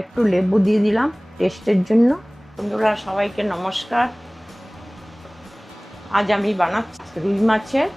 একটু লেবু দিয়ে দিলাম টেস্টের জন্য। বন্ধুরা, সবাইকে নমস্কার। আজ আমি বানাচ্ছি রুই মাছের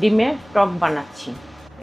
ডিমের টক বানাচ্ছি।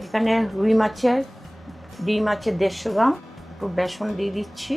এখানে রুই মাছের, ডিম আছে দেড়শো গ্রাম। একটু বেসন দিয়ে দিচ্ছি,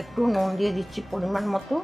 একটু নুন দিয়ে দিচ্ছি পরিমাণ মতো।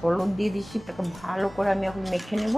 হলুদ দিয়ে দিচ্ছি, তাকে ভালো করে আমি এখন মেখে নেব।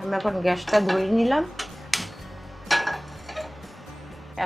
আমি এখন গ্যাসটা ধরে নিলাম।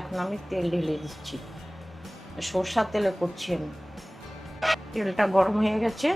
এখন আমি তেল ঢেলে দিচ্ছি। সর্ষার তেলে করছি আমি। তেলটা গরম হয়ে গেছে,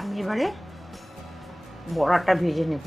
আমি এবারে বড়াটা ভেজে নেব।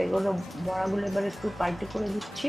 এইগুলো বড়াগুলো এবার একটু পাল্টে করে দিচ্ছি।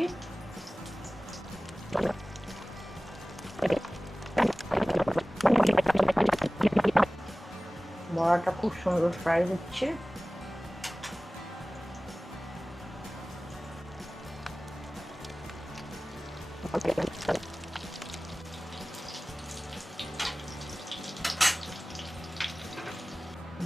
বড়াটা খুব সুন্দর ফ্রাই হচ্ছে।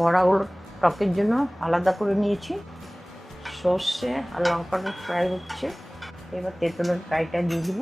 বড়াগুলো টকের জন্য আলাদা করে নিয়েছি। সর্ষে আর লঙ্কাটা ফ্রাই হচ্ছে। এবার তেঁতুলের ফ্রাইটা দিয়ে দিব।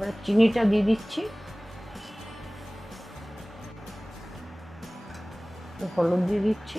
এবারে চিনিটা দিয়ে দিচ্ছি। হলুদ দিয়ে দিচ্ছি।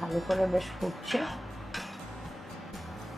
ভালো করে বেশ ফুটছে।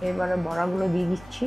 এবারে বড়াগুলো দিয়ে দিচ্ছি।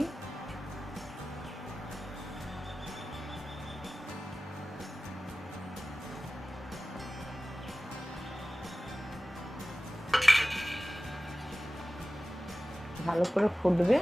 ভালো করে ফুটবে।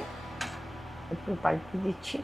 একটু পাল্টে দিচ্ছি।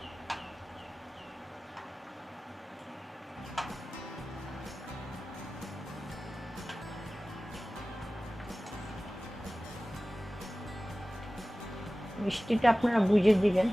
মিষ্টিটা আপনারা বুঝে দিবেন।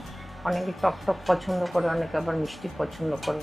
অনেকে টক টক পছন্দ করে, অনেকে আবার মিষ্টি পছন্দ করে।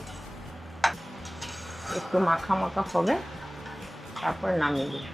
একটু মাখা মাখা হবে, তারপরে নামিয়ে দিন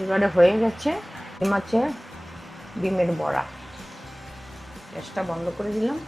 এবারে হয়ে গেছে ডিম আছে ডিমের বড়া। গ্যাসটা বন্ধ করে দিলাম।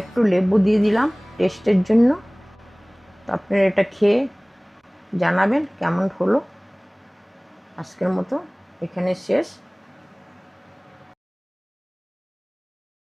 একটু লেবু দিয়ে দিলাম টেস্টের জন্য। তো আপনারা এটা খেয়ে জানাবেন কেমন হলো। আজকের মতো এখানে শেষ।